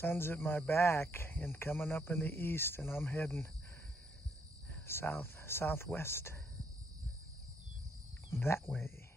Sun's at my back and coming up in the east and I'm heading south, southwest that way.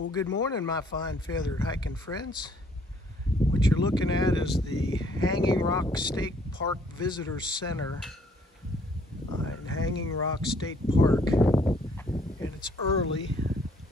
Well, good morning, my fine feathered hiking friends. What you're looking at is the Hanging Rock State Park Visitor Center uh, in Hanging Rock State Park. And it's early.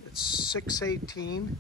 It's 6.18.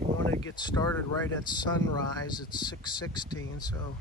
I want to get started right at sunrise. It's 6.16, so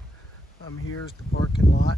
I'm here's the parking lot.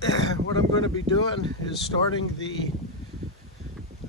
what I'm going to be doing is starting the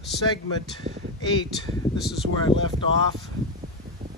segment eight. This is where I left off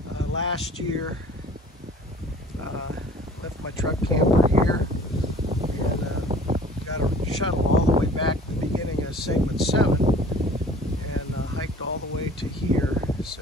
uh, last year. Uh, left my truck camper here and uh, got a shuttle all the way back to the beginning of segment seven and uh, hiked all the way to here. So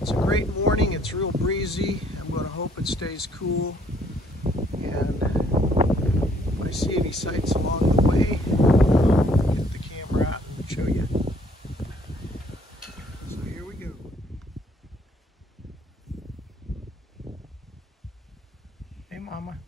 it's a great morning. It's real breezy. I'm going to hope it stays cool. And if I see any sights along the way, I'll get the camera out and show you. Hey, Mama.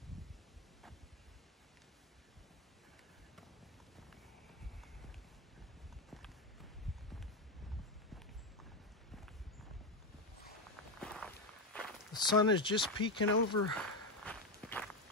The sun is just peeking over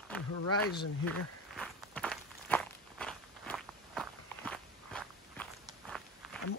the horizon here.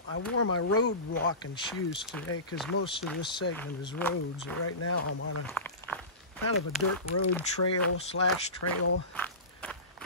I wore my road walking shoes today because most of this segment is roads. Right now I'm on a kind of a dirt road trail slash trail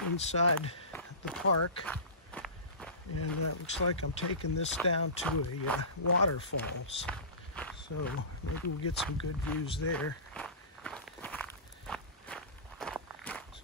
inside the park and uh, it looks like I'm taking this down to a uh, waterfalls so maybe we'll get some good views there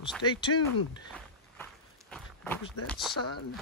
so stay tuned there's that sun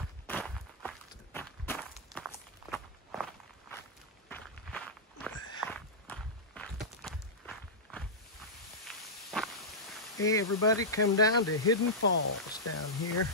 Hey everybody, come down to Hidden Falls down here.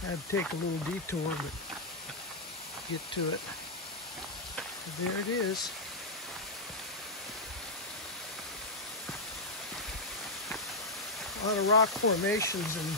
To take a little detour, but get to it. There it is. A lot of rock formations and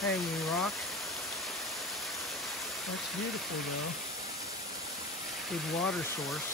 hanging rock. That's beautiful though. Good water source.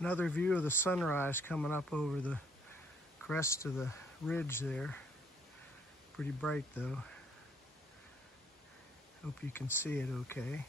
Another view of the sunrise coming up over the crest of the ridge there. Pretty bright though. Hope you can see it okay.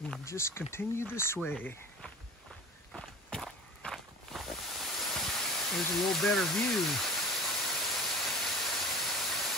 And just continue this way. There's a little better view.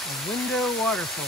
A window waterfall.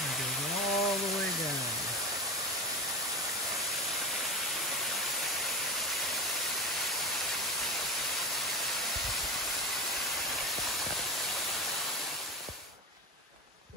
It goes all the way down.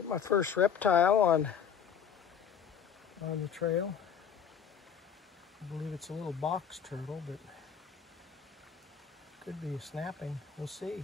my first reptile on on the trail. I believe it's a little box turtle, but could be a snapping. We'll see.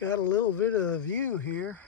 Got a little bit of a view here.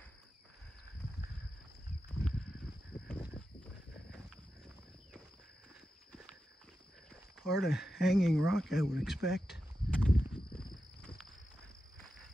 Part of hanging rock, I would expect.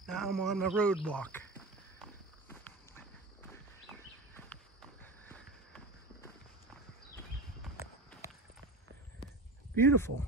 Now I'm on the roadblock. Beautiful.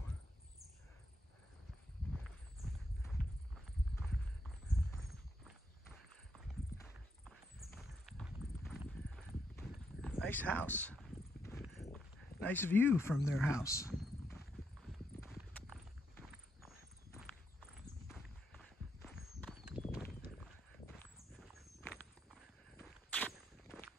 Nice house. Nice view from their house.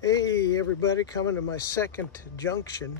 Hey everybody, coming to my second junction.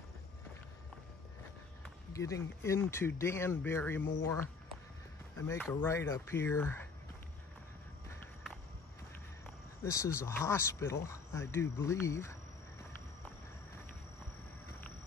Getting into Danbury more. I make a right up here. This is a hospital, I do believe.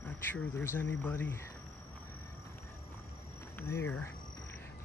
Not sure there's anybody there.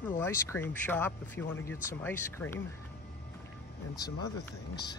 Little ice cream shop if you want to get some ice cream and some other things.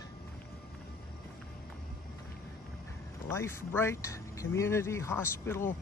LifeBrite Community Hospital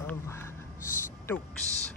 of Stokes.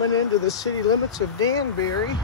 Coming into the city limits of Danbury.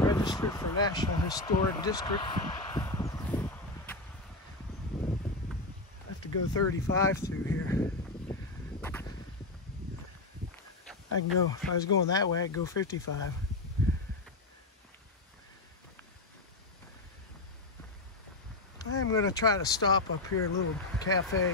Registered for National Historic District. I have to go 35 through here. I can go, if I was going that way, I'd go 55. I'm going to try to stop up here, a little cafe.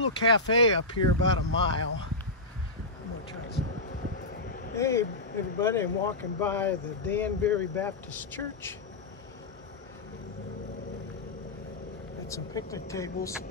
Little cafe up here about a mile. Hey everybody, I'm walking by the Danbury Baptist Church. Got some picnic tables. If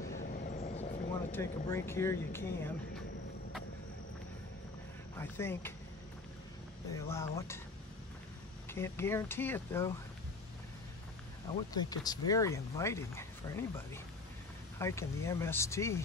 you want to take a break here, you can. I think they allow it. Can't guarantee it though. I would think it's very inviting for anybody hiking the MST.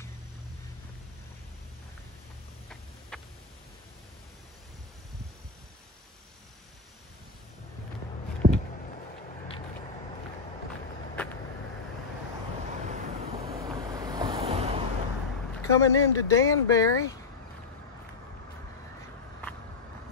Coming into Danbury,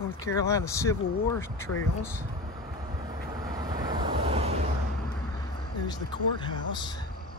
North Carolina Civil War trails. There's the courthouse.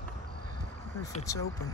I wonder if it's open.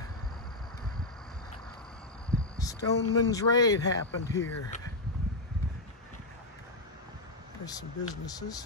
Stoneman's Raid happened here. There's some businesses.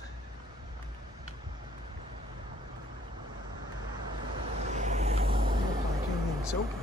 Like open.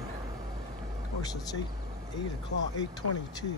Course, it's 8, 8 o'clock, 8.22.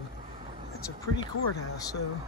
It's a pretty courthouse, so.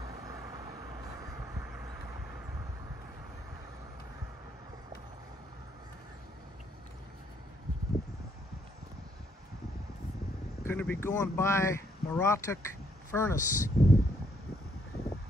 Going to be going by Moratock Furnace,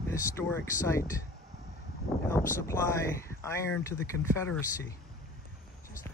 historic site. Help supply iron to the Confederacy. Just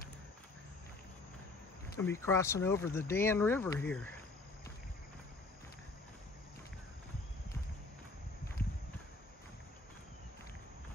going to be crossing over the Dan River here.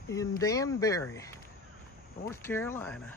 in Danbury, North Carolina.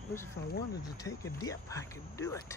Suppose if I wanted to take a dip, I could do it.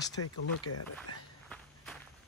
Least take a look at it.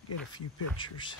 Get a few pictures.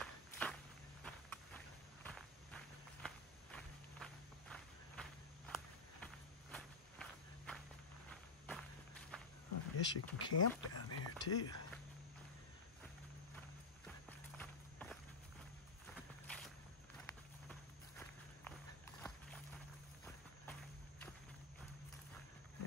I guess you can camp down here too.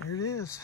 There it is.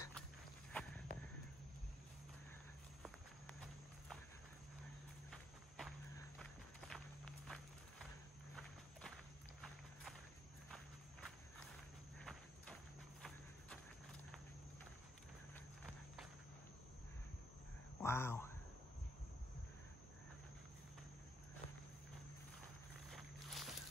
Wow.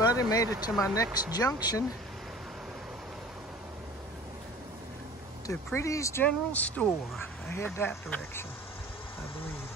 Everybody. Made it to my next junction. To Priddy's General Store. I head that direction, I believe.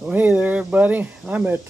Well, hey there, everybody. I'm at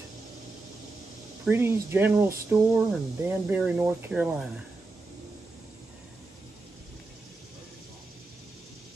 Priddy's General Store in Danbury, North Carolina.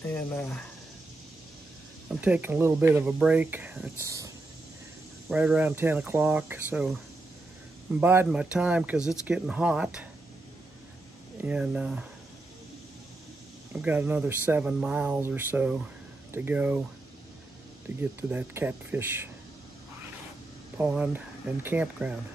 And uh, I'm taking a little bit of a break. It's right around 10 o'clock, so I'm biding my time because it's getting hot. And uh, I've got another seven miles or so to go to get to that catfish pond and campground.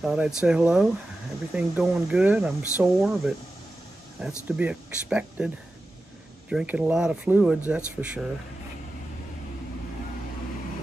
Thought I'd say hello. Everything going good. I'm sore, but that's to be expected. Drinking a lot of fluids, that's for sure.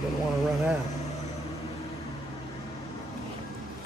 Don't want to run out.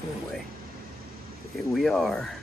Anyway, here are.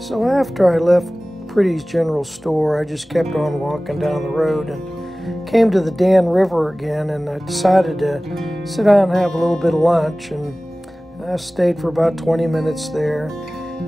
So after I left Priddy's General Store, I just kept on walking down the road and came to the Dan River again and I decided to sit down and have a little bit of lunch and I stayed for about 20 minutes there.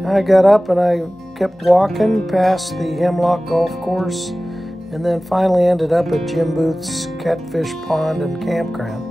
I got up and I kept walking past the Hemlock Golf Course and then finally ended up at Jim Booth's Catfish Pond and Campground.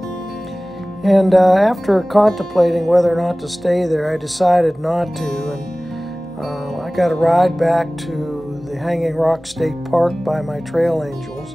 And uh, after contemplating whether or not to stay there, I decided not to. And uh, I got a ride back to the Hanging Rock State Park by my trail angels.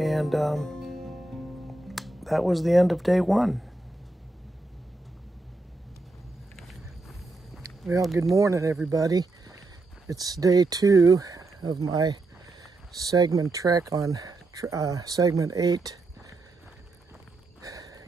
And um, that was the end of day one. Well, good morning, everybody. It's day two of my segment trek on uh, segment eight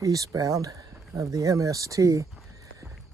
eastbound of the MST.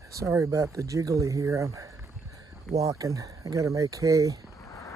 Sorry about the jiggly here. I'm walking. I got to make hay.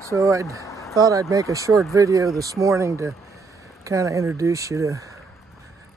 So I thought I'd make a short video this morning to kind of introduce you to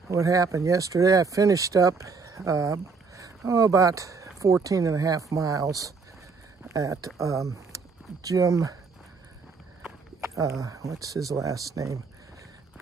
what happened yesterday. I finished up uh, oh, about 14 and a half miles at um, Jim, uh, what's his last name?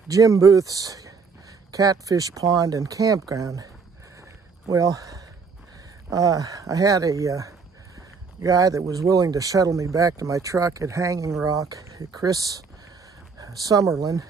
Jim Booth's Catfish Pond and Campground. Well, uh, I had a uh, guy that was willing to shuttle me back to my truck at Hanging Rock, Chris Summerlin,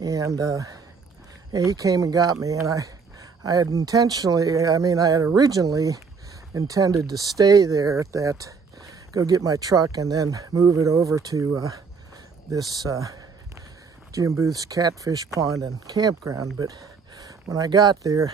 and uh, he came and got me, and I, I had intentionally, I mean, I had originally intended to stay there at that go get my truck and then move it over to uh, this uh, Jim Booth's Catfish Pond and Campground. But when I got there,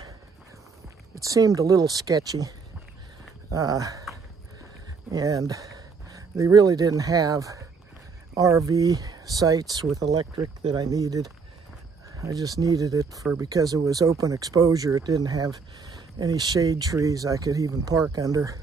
it seemed a little sketchy. Uh, and they really didn't have RV sites with electric that I needed. I just needed it for because it was open exposure. It didn't have any shade trees I could even park under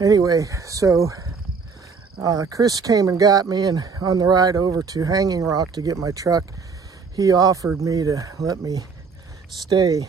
anyway, so uh, Chris came and got me and on the ride over to Hanging Rock to get my truck, he offered me to let me stay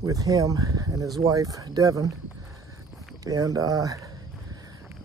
with him and his wife, Devin. And uh,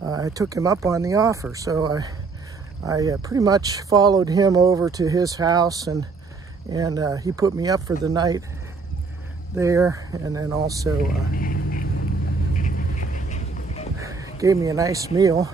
I took him up on the offer. So I, I uh, pretty much followed him over to his house and, and uh, he put me up for the night there. And then also uh, gave me a nice meal,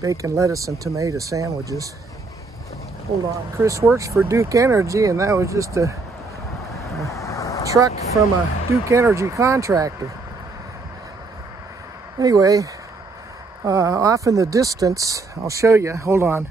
bacon, lettuce, and tomato sandwiches. Hold on, Chris works for Duke Energy, and that was just a, a truck from a Duke Energy contractor. Anyway, uh, off in the distance, I'll show you, hold on.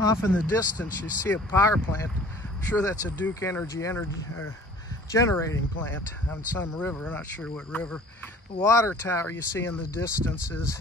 Off in the distance, you see a power plant. I'm sure that's a Duke Energy energy uh, generating plant on some river, I'm not sure what river. Water tower you see in the distance is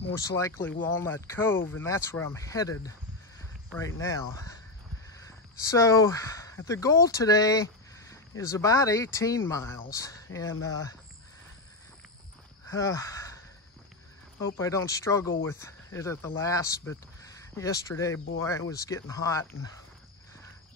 most likely Walnut Cove, and that's where I'm headed right now. So the goal today is about 18 miles, and uh, uh, hope I don't struggle with it at the last, but yesterday, boy, it was getting hot, and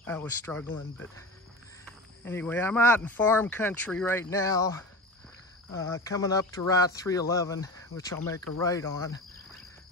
I was struggling, but Anyway, I'm out in farm country right now, uh, coming up to Route 311, which I'll make a right on.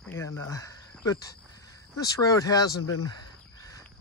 And uh, But This road hasn't been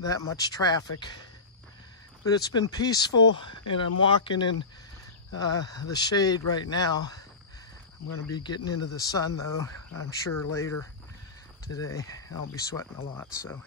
that much traffic, but it's been peaceful and I'm walking in uh, the shade right now. I'm going to be getting into the sun though, I'm sure later today. I'll be sweating a lot. So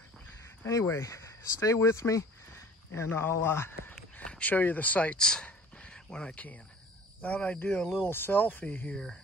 anyway, stay with me and I'll uh, show you the sights when I can. Thought I'd do a little selfie here.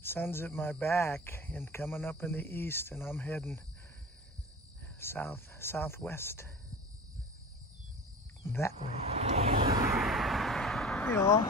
Sun's at my back and coming up in the east and I'm heading south, southwest. That way. Hey all,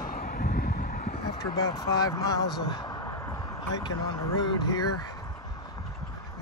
after about five miles of hiking on the road here,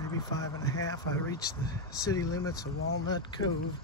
maybe five and a half, I reached the city limits of Walnut Cove.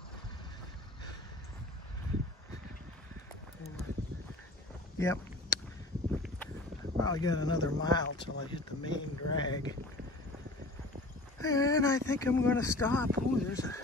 Yep, probably got another mile till I hit the main drag. And I think I'm gonna stop. Oh, there's a,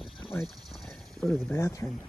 I might go to the bathroom.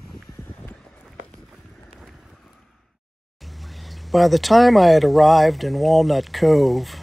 By the time I had arrived in Walnut Cove,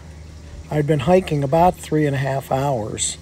I'd been hiking about three and a half hours,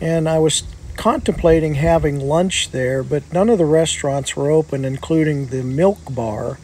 and I was contemplating having lunch there, but none of the restaurants were open, including the Milk Bar.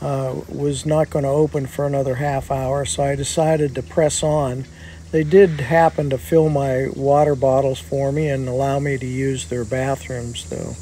Uh, was not going to open for another half hour, so I decided to press on. They did happen to fill my water bottles for me and allow me to use their bathrooms, though,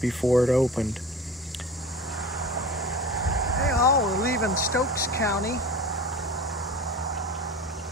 before it opened. Hey all, we're leaving Stokes County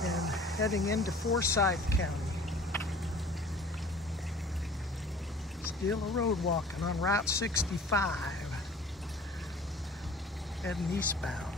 and heading into Forsyth County. Still a road walking on Route 65, heading eastbound.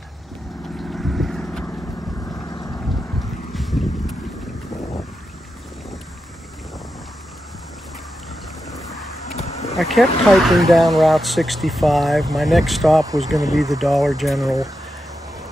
I kept hiking down Route 65. My next stop was going to be the Dollar General.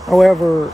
However,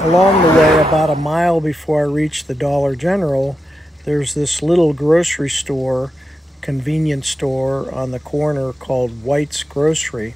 along the way, about a mile before I reached the Dollar General, there's this little grocery store, convenience store on the corner called White's Grocery.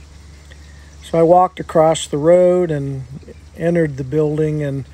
So I walked across the road and entered the building, and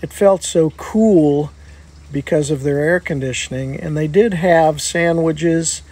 it felt so cool because of their air conditioning. And they did have sandwiches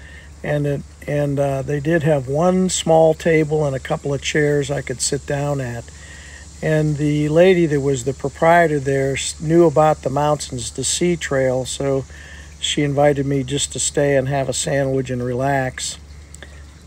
and it and uh, they did have one small table and a couple of chairs I could sit down at. And the lady that was the proprietor there knew about the Mountains to Sea Trail, so she invited me just to stay and have a sandwich and relax.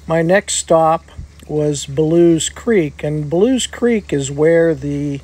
My next stop was Belews Creek, and Belews Creek is where the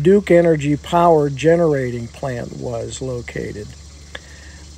Duke Energy Power generating plant was located.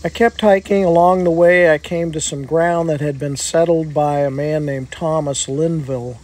I kept hiking. Along the way, I came to some ground that had been settled by a man named Thomas Linville.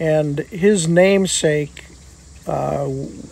And his namesake uh,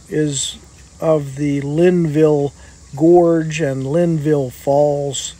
is of the Linville Gorge and Linville Falls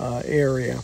uh, area.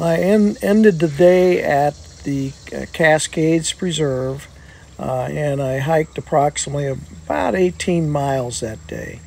I en- ended the day at the uh, Cascades Preserve, uh, and I hiked approximately about 18 miles that day.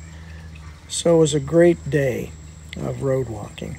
So it was a great day of road walking.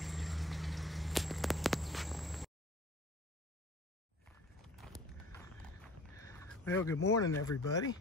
Well, good morning, everybody.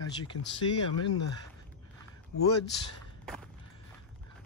As you can see, I'm in the woods.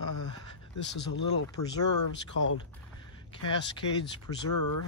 Uh, this is a little preserve. It's called Cascades Preserve.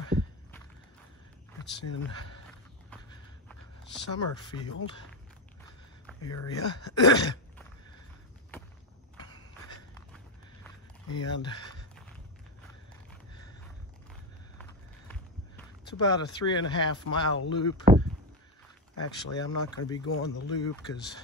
It's in Summerfield area. and it's about a three and a half mile loop. Actually, I'm not going to be going the loop because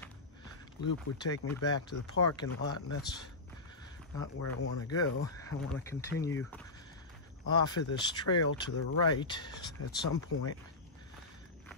loop would take me back to the parking lot and that's not where I want to go. I want to continue off of this trail to the right at some point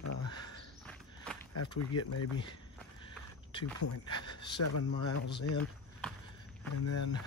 uh, after we get maybe 2.7 miles in and then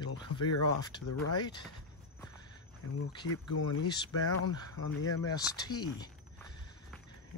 it'll veer off to the right and we'll keep going eastbound on the MST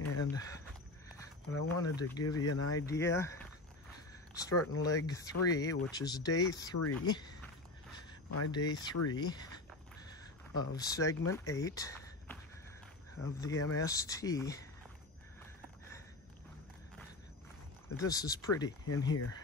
and but I wanted to give you an idea starting leg three which is day three my day three of segment eight of the MST. This is pretty in here.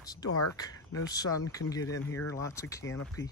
It's dark, no sun can get in here, lots of canopy.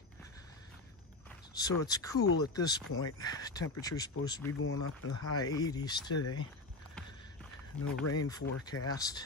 So it's cool at this point. Temperature's supposed to be going up to the high 80s today. No rain forecast,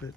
but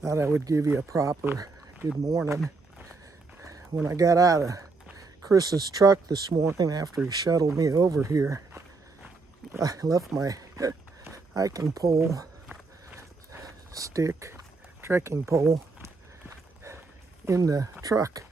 thought I would give you a proper good morning. When I got out of Chris's truck this morning after he shuttled me over here, I left my hiking pole, stick, trekking pole in the truck.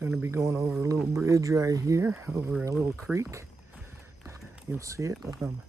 Going to be going over a little bridge right here, over a little creek. You'll see it. Um,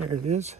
there it is.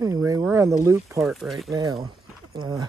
Anyway, we're on the loop part right now. Uh,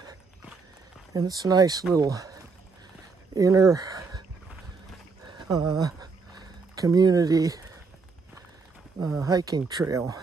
and it's a nice little inner uh, community uh, hiking trail.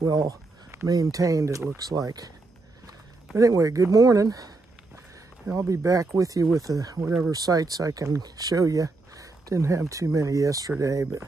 Well maintained, it looks like. But anyway, good morning. I'll be back with you with uh, whatever sights I can show you. Didn't have too many yesterday, but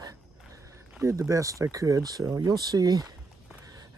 did the best I could. So you'll see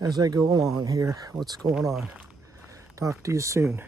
as I go along here what's going on. Talk to you soon.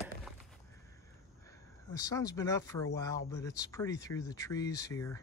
The sun's been up for a while, but it's pretty through the trees here.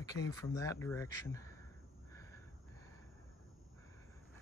I came from that direction.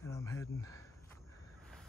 And I'm heading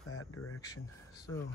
that direction. So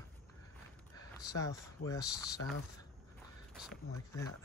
southwest, south, something like that.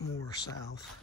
More south.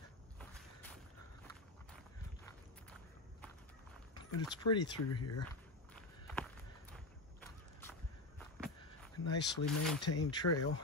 But it's pretty through here. A nicely maintained trail.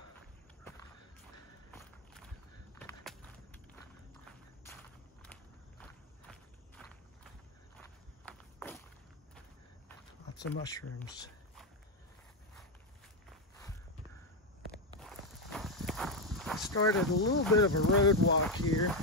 Lots of mushrooms. Started a little bit of a road walk here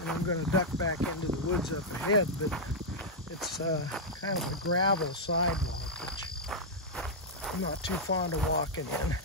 and I'm going to duck back into the woods up ahead but it's uh, kind of a gravel sidewalk which I'm not too fond of walking in.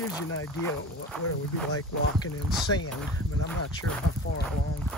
Gives you an idea what it would be like walking in sand but I'm not sure how far along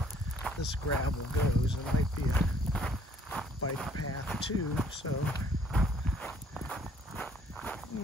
this gravel goes. It might be a bike path too so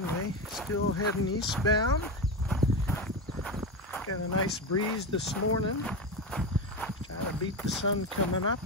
Anyway, still heading eastbound. Got a nice breeze this morning. Trying to beat the sun coming up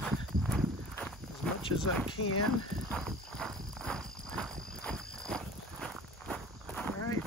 as much as I can. Alright.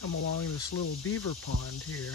Come along this little beaver pond here.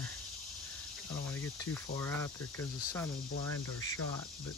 I don't want to get too far out there because the sun will blind our shot, but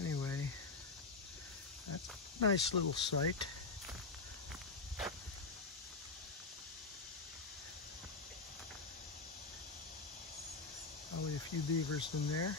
anyway, nice little site. Probably a few beavers in there.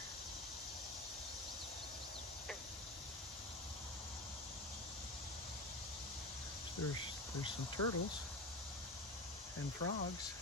There's there's some turtles and frogs.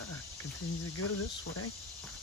Uh, continue to go this way.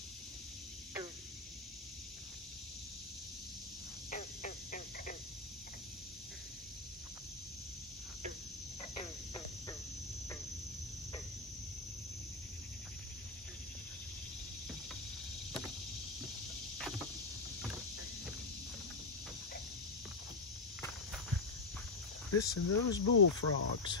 Listen to those bullfrogs.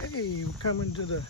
Hey, we're coming to the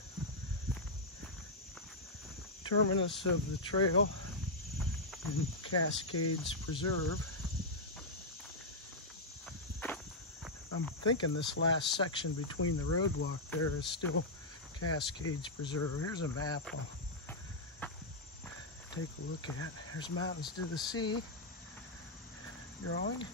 terminus of the trail in Cascades Preserve. I'm thinking this last section between the road walk there is still Cascades Preserve. Here's a map. I'll take a look at. There's mountains to the sea. Drawing.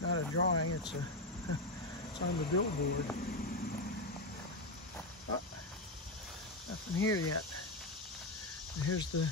Not a drawing, it's a it's on the billboard. Oh, nothing here yet. And here's the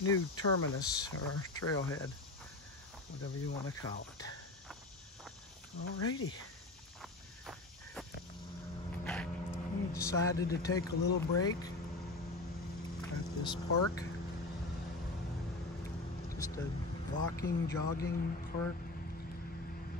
new terminus or trailhead, whatever you want to call it. Alrighty. We decided to take a little break at this park. Just a walking, jogging park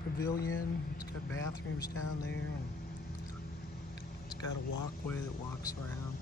pavilion. It's got bathrooms down there and it's got a walkway that walks around.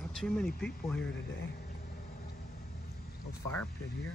Not too many people here today. Little fire pit here.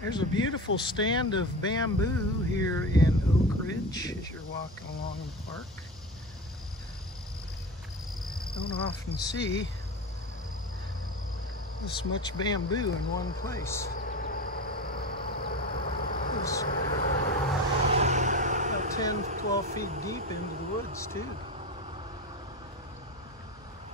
There's a beautiful stand of bamboo here in Oak Ridge as you're walking along the park. Don't often see this much bamboo in one place. It's about 10, 12 feet deep into the woods too.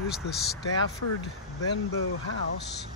Here's the Stafford Benbow House,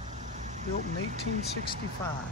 built in 1865.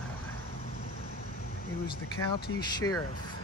He was the county sheriff.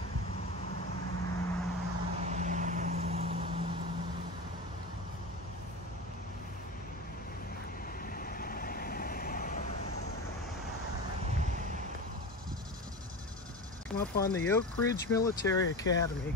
Come up on the Oak Ridge Military Academy,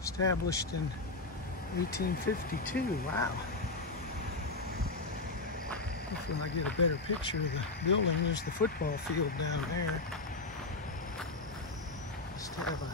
established in 1852. Wow. Hopefully I get a better picture of the building. There's the football field down there. Just have a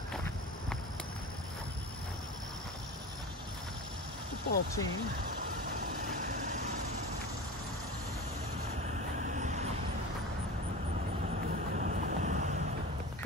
football team.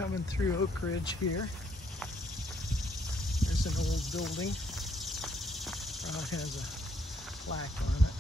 Coming through Oak Ridge here. There's an old building. Uh, it has a plaque on it.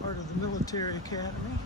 part of the military academy.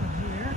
And here.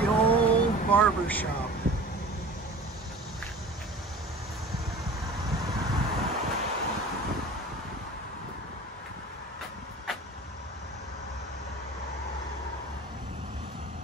The old barber shop.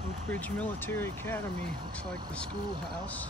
Oak Ridge Military Academy looks like the schoolhouse.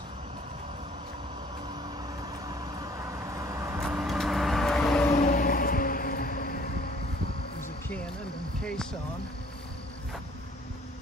There's a cannon and caisson.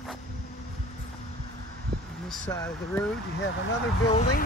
On this side of the road you have another building.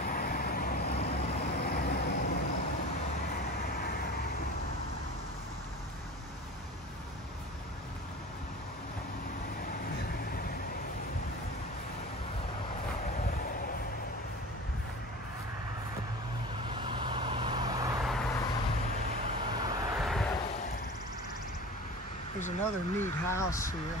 There's another neat house here.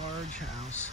Large house.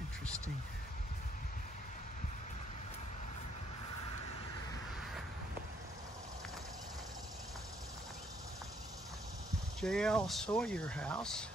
Interesting. J.L. Sawyer House,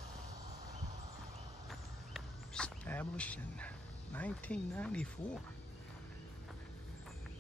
established in 1994.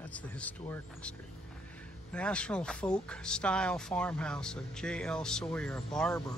That's the historic district. National Folk Style Farmhouse of J.L. Sawyer, a barber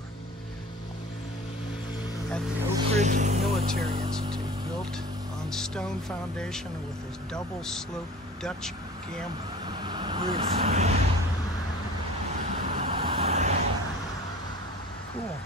at the Oak Ridge Military Institute, built on stone foundation with a double slope Dutch gambrel roof. Cool.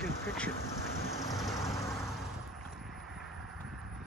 Good picture.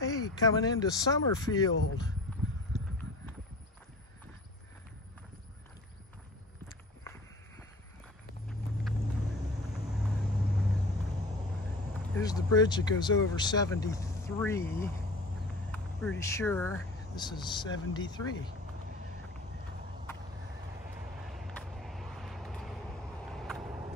Hey, coming into Summerfield. Here's the bridge that goes over 73. Pretty sure this is 73.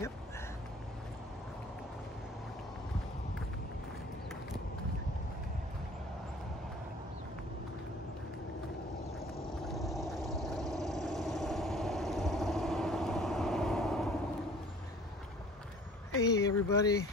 Yep. Hey everybody,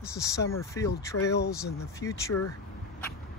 this is Summerfield Trails and the future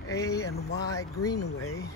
A and Y Greenway.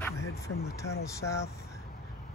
Head from the tunnel south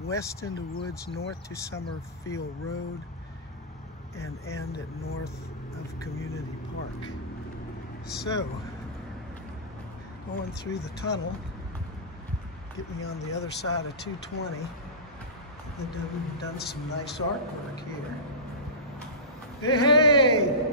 west into woods north to Summerfield Road and end at north of Community Park. So, going through the tunnel, get me on the other side of 220. They've done- done some nice artwork here. Hey, hey!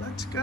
Let's go.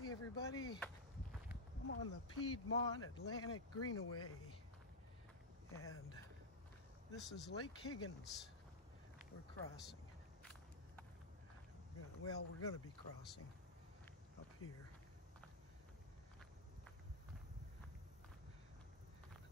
Hey everybody, I'm on the Piedmont Atlantic Greenaway and this is Lake Higgins we're crossing. Well, we're going to be crossing up here.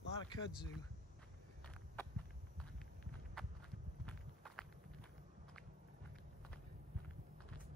A lot of kudzu.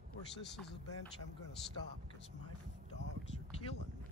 Of course, this is a bench I'm going to stop because my dogs are killing me.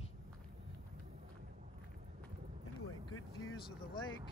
Anyway, good views of the lake.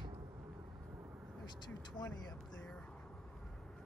There's 220 up there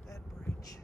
that bridge.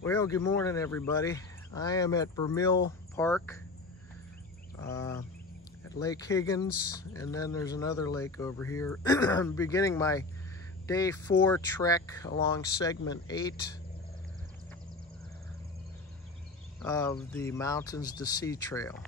Well, good morning, everybody. I am at Bur-Mil Park uh, at Lake Higgins, and then there's another lake over here. I'm beginning my day four trek along segment eight of the Mountains to Sea Trail.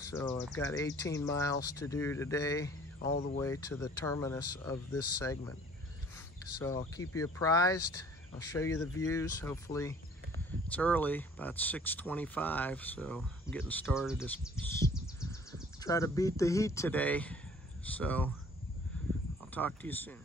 So I've got 18 miles to do today, all the way to the terminus of this segment. So I'll keep you apprised. I'll show you the views. Hopefully it's early, about 6.25, so I'm getting started. Just try to beat the heat today. So I'll talk to you soon.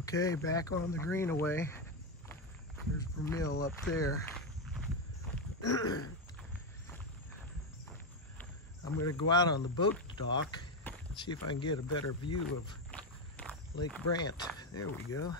Okay, back on the greenaway. There's Bur-Mil up there. I'm going to go out on the boat dock and see if I can get a better view of Lake Brandt. There we go.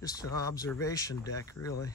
Just an observation deck, really.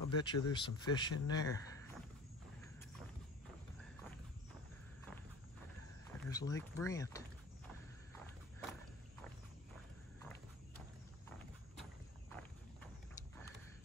I bet you there's some fish in there. There's Lake Brandt.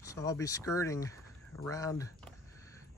So I'll be skirting around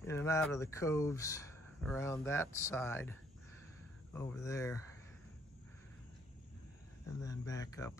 in and out of the coves around that side over there and then back up.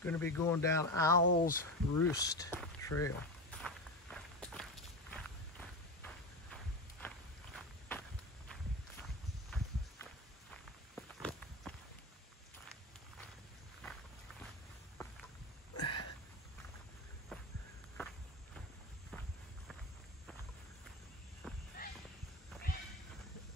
Going to be going down Owl's Roost Trail.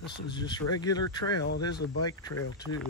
This is just regular trail. It is a bike trail too,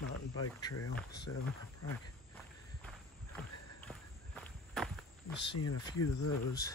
mountain bike trail. So. You're seeing a few of those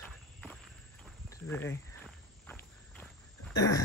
today.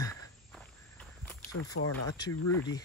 so far, not too rooty.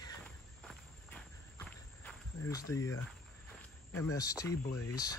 There's the uh, MST blaze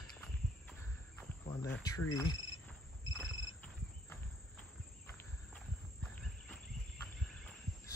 on that tree.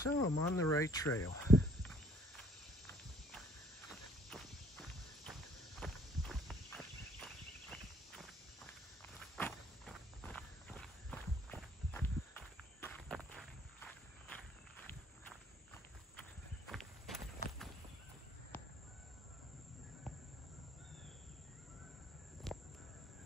So I'm on the right trail.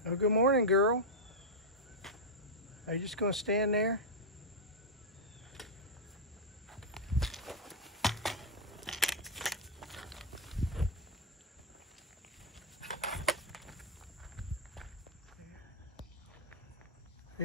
Oh, good morning, girl. Are you just going to stand there?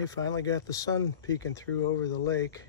Finally got the sun peeking through over the lake,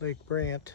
Lake Brandt.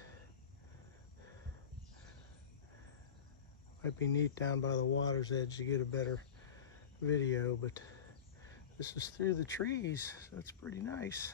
Might be neat down by the water's edge to get a better video, but this is through the trees, so it's pretty nice.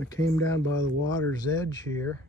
I came down by the water's edge here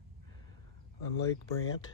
on Lake Brandt.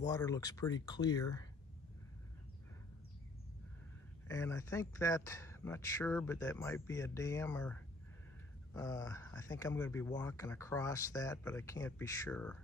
Water looks pretty clear. And I think that, I'm not sure, but that might be a dam or uh, I think I'm going to be walking across that, but I can't be sure.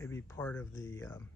Maybe part of the um,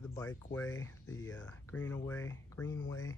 the bikeway, the uh, greenaway, greenway.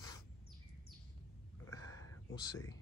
We'll see.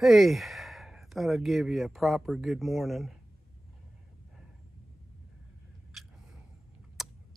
Hey, thought I'd give you a proper good morning.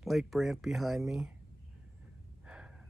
Lake Brandt behind me.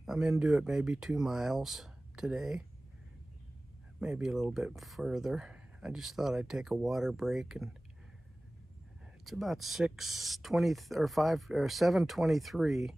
I'm into it maybe two miles today, maybe a little bit further. I just thought I'd take a water break and it's about 6.20 or 5 or 7.23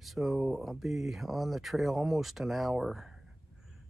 so I'll be on the trail almost an hour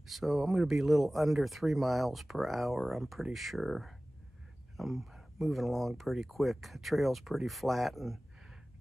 so I'm going to be a little under three miles per hour I'm pretty sure I'm moving along pretty quick the trail's pretty flat and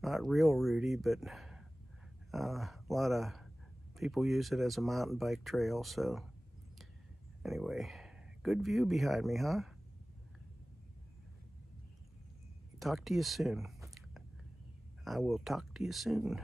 not real rooty, but uh, a lot of people use it as a mountain bike trail. So anyway, good view behind me, huh? Talk to you soon. I will talk to you soon.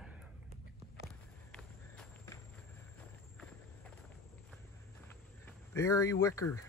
Barry Wicker.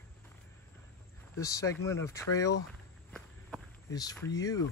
This segment of trail is for you.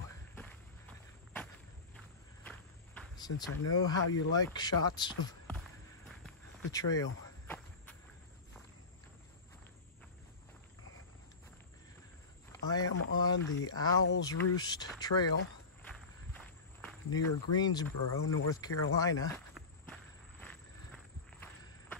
since I know how you like shots of the trail. I am on the Owl's Roost Trail near Greensboro, North Carolina.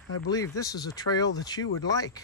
I believe this is a trail that you would like.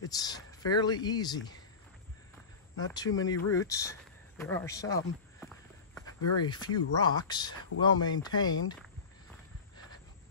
It's fairly easy. Not too many routes. There are some very few rocks, well maintained,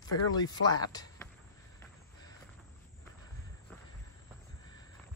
fairly flat.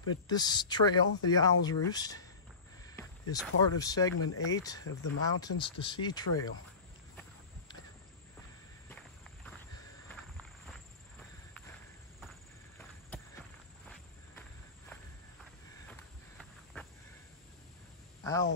But this trail, the Owl's Roost, is part of segment eight of the Mountains to Sea Trail.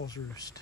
Owl's Roost.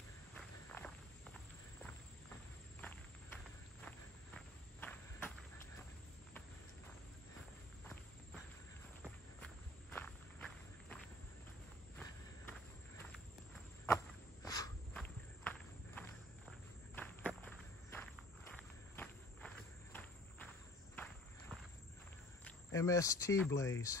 MST Blaze.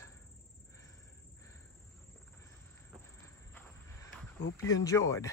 Hope you enjoyed.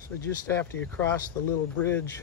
So just after you cross the little bridge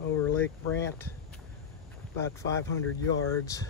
over Lake Brandt, about 500 yards,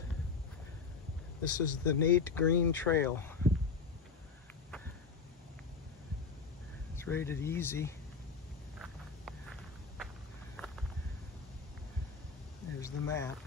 this is the Nate Green Trail. It's rated easy. There's the map.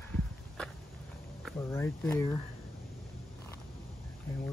We're right there.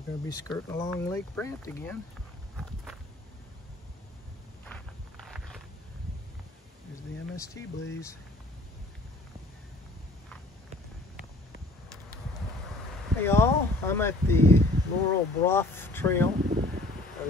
To be skirting along Lake Brandt again. Here's the MST Blaze. Hey y'all, I'm at the Laurel Bluff Trail,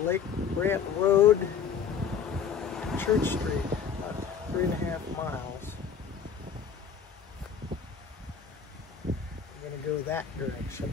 Lake Brandt Road, Church Street, about three and a half miles. I'm gonna go that direction.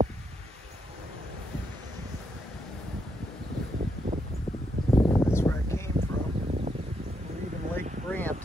That's where I came from. We're leaving Lake Brandt.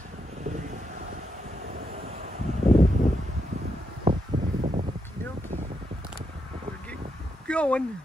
Going.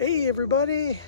Hey everybody.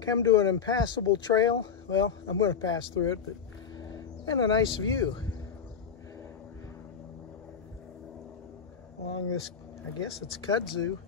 Come to an impassable trail. Well, I'm going to pass through it, but and a nice view. Along this, I guess it's kudzu.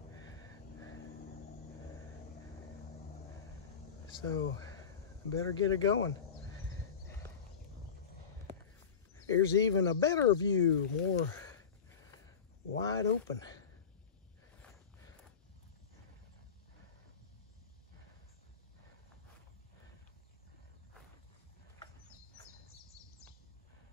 So, I better get it going. Here's even a better view, more wide open.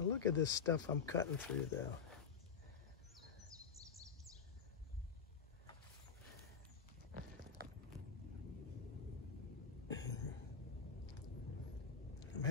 Look at this stuff I'm cutting through though.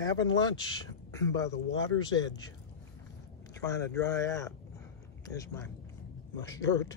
Having lunch by the water's edge, trying to dry out. There's my, my shirt.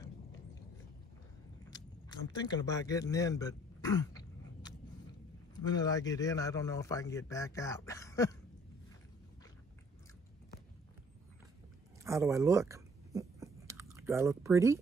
I'm thinking about getting in, but the minute I get in, I don't know if I can get back out. How do I look? Do I look pretty?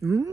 Hmm?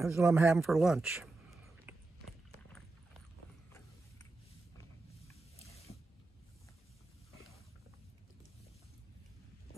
That's what I'm having for lunch.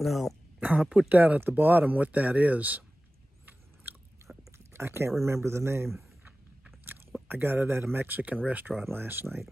Now, I'll put down at the bottom what that is. I can't remember the name. I got it at a Mexican restaurant last night.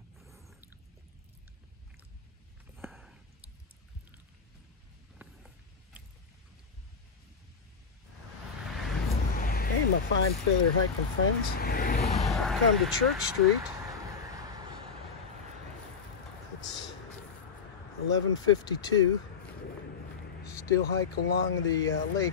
Hey, my fine feather hiking friends. Come to Church Street. It's 1152 still hike along the uh, lake.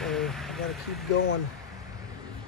So I gotta keep going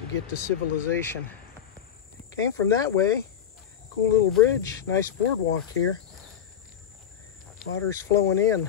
to get to civilization. Came from that way. Cool little bridge, nice boardwalk here. Water's flowing in.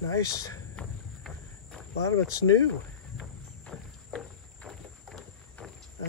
Nice. A lot of it's new.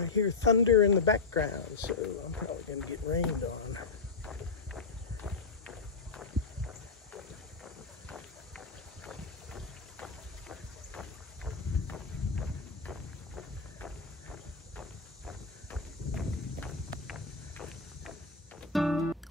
I hear thunder in the background, so I'm probably going to get rained on.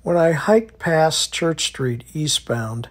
When I hiked past Church Street eastbound,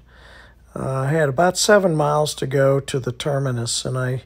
uh, I had about seven miles to go to the terminus, and I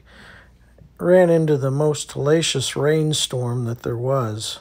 ran into the most hellacious rainstorm that there was.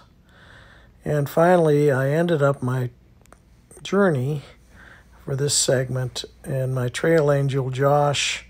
And finally, I ended up my journey for this segment, and my trail angel Josh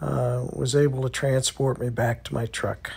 uh, was able to transport me back to my truck.